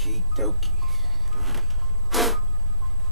Okie dokie.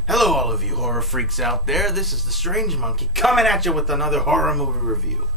Hello, all of you horror freaks out there. This is the Strange Monkey coming at you with another horror movie review.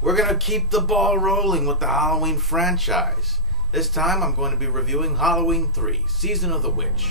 We're going to keep the ball rolling with the Halloween franchise. This time I'm going to be reviewing Halloween 3 Season of the Witch.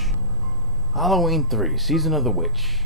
Halloween 3 Season of the Witch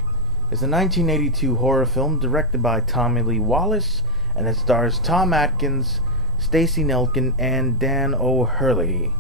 is a 1982 horror film directed by Tommy Lee Wallace and it stars Tom Atkins, Stacey Nelkin, and Dan O'Herlihy.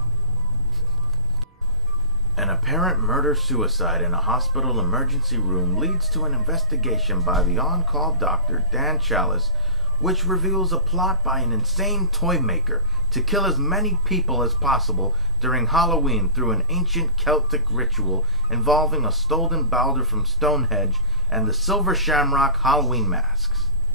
An apparent murder suicide in a hospital emergency room leads to an investigation by the on call doctor Dan Challis, which reveals a plot by an insane toy maker to kill as many people as possible during Halloween through an ancient Celtic ritual involving a stolen boulder from Stonehenge and the Silver Shamrock Halloween masks.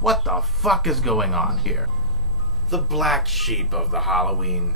What the fuck is going on here? The black sheep of the Halloween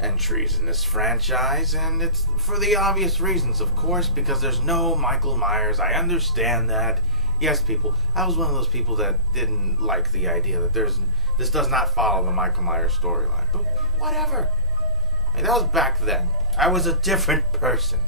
entries in this franchise, and it's for the obvious reasons, of course, because there's no Michael Myers. I understand that. Yes, people, I was one of those people that didn't like the idea that there's this does not follow the Michael Myers storyline. But whatever. I mean, that was back then. I was a different person.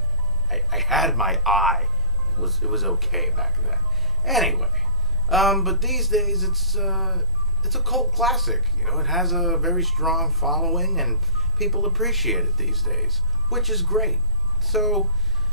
I, I had my eye. It was it was okay back then. Anyway, um, but these days it's uh, it's a cult classic. You know, it has a very strong following and people appreciate it these days, which is great. So,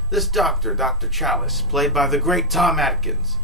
this doctor, Dr. Challis, played by the great Tom Atkins.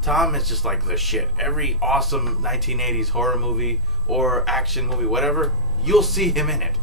Tom is just like the shit. Every awesome 1980s horror movie or action movie, whatever, you'll see him in it.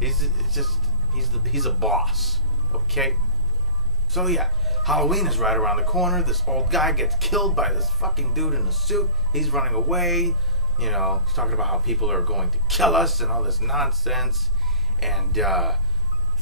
He's just he's the he's a boss. Okay? So yeah, Halloween is right around the corner. This old guy gets killed by this fucking dude in a suit. He's running away. You know, he's talking about how people are going to kill us and all this nonsense and uh,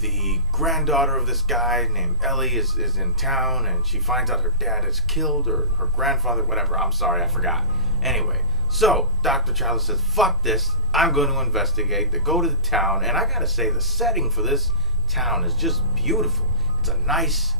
the granddaughter of this guy named Ellie is, is in town and she finds out her dad is killed or her grandfather, whatever. I'm sorry, I forgot. Anyway, so Dr. Challis says, fuck this. I'm going to investigate. They go to the town, and I gotta say, the setting for this town is just beautiful. It's a nice,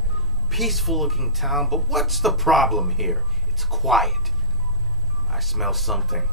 peaceful looking town, but what's the problem here? It's quiet. I smell something.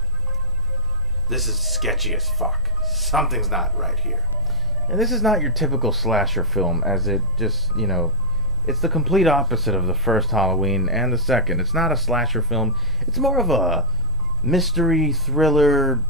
This is sketchy as fuck. Something's not right here. And this is not your typical slasher film, as it just, you know, it's the complete opposite of the first Halloween and the second. It's not a slasher film, it's more of a mystery, thriller,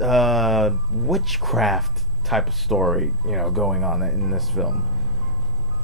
uh, witchcraft type of story, you know, going on in this film.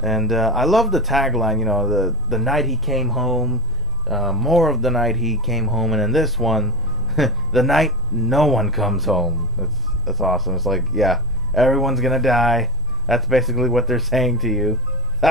And uh, I love the tagline, you know, the, the night he came home, uh, more of the night he came home, and in this one, the night no one comes home. That's, that's awesome. It's like, yeah Everyone's gonna die. That's basically what they're saying to you.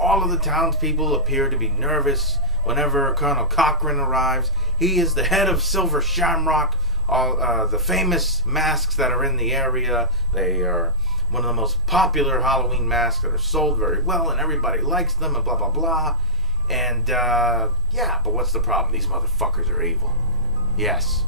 All of the townspeople appear to be nervous whenever Colonel Cochran arrives. He is the head of Silver Shamrock. All uh, the famous masks that are in the area. They are one of the most popular Halloween masks that are sold very well, and everybody likes them, and blah blah blah. And uh, yeah, but what's the problem? These motherfuckers are evil. Yes,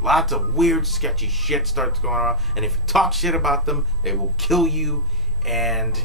Lots of weird, sketchy shit starts going on, and if you talk shit about them, they will kill you. And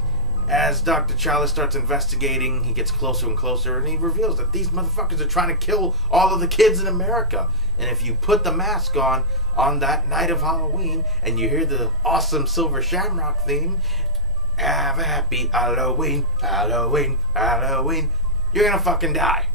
as Dr. Challis starts investigating, he gets closer and closer, and he reveals that these motherfuckers are trying to kill all of the kids in America. And if you put the mask on on that night of Halloween, and you hear the awesome Silver Shamrock theme, have a happy Halloween, Halloween, Halloween, you're gonna fucking die.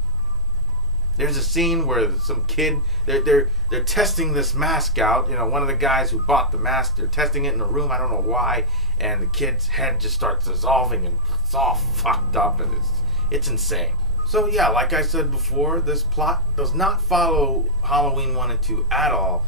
There's a scene where some kid they're they're they're testing this mask out. You know, one of the guys who bought the mask, they're testing it in a room. I don't know why, and the kid's head just starts dissolving and it's all fucked up and it's it's insane. So yeah, like I said before, this plot does not follow Halloween one and two at all.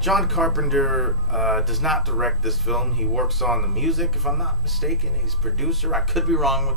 John Carpenter uh, does not direct this film. He works on the music, if I'm not mistaken. He's producer. I could be wrong with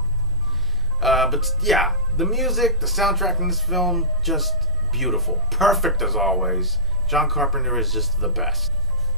uh, but yeah, the music, the soundtrack in this film, just beautiful. Perfect as always. John Carpenter is just the best.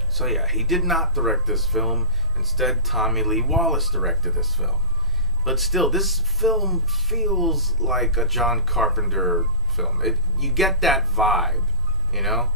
So yeah, he did not direct this film. Instead, Tommy Lee Wallace directed this film. But still, this film feels like a John Carpenter film. It, you get that vibe, you know?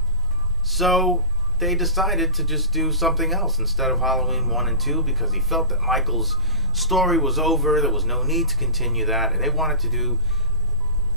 So they decided to just do something else instead of Halloween 1 and 2 because he felt that Michael's story was over. There was no need to continue that, and they wanted to do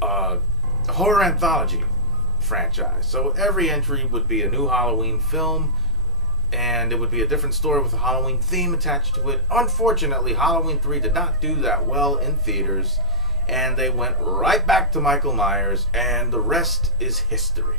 a horror anthology franchise. So every entry would be a new Halloween film and it would be a different story with a Halloween theme attached to it. Unfortunately, Halloween 3 did not do that well in theaters, and they went right back to Michael Myers, and the rest is history.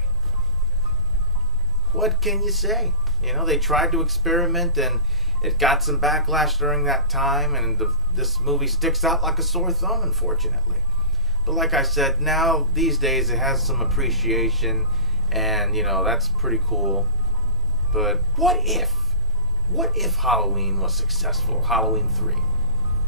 What can you say? You know, they tried to experiment, and it got some backlash during that time, and the, this movie sticks out like a sore thumb, unfortunately. But like I said, now these days it has some appreciation, and you know that's pretty cool. But what if, what if Halloween was successful? Halloween three.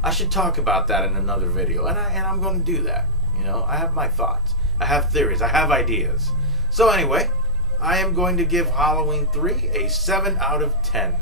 I should talk about that in another video, and I and I'm going to do that. You know, I have my thoughts, I have theories, I have ideas. So anyway, I am going to give Halloween three a seven out of ten.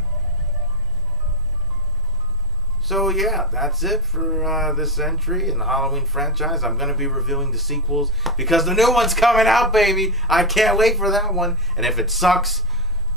So yeah, that's it for uh, this entry in the Halloween franchise. I'm gonna be reviewing the sequels because the new one's coming out, baby. I can't wait for that one. And if it sucks,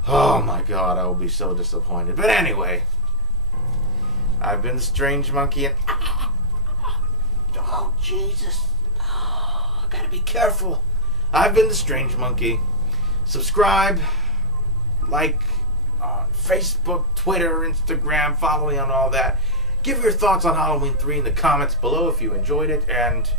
oh my god, I will be so disappointed. But anyway, I've been the Strange Monkey, and oh Jesus, oh, I gotta be careful. I've been the Strange Monkey. Subscribe, like on Facebook, Twitter, Instagram, follow me on all that. Give your thoughts on Halloween 3 in the comments below if you enjoyed it. And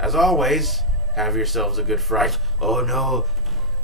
as always, have yourselves a good fright. Oh no,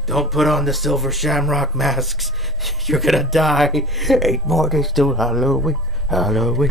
don't put on the silver shamrock masks. You're gonna die. Eight more days till Halloween. Halloween.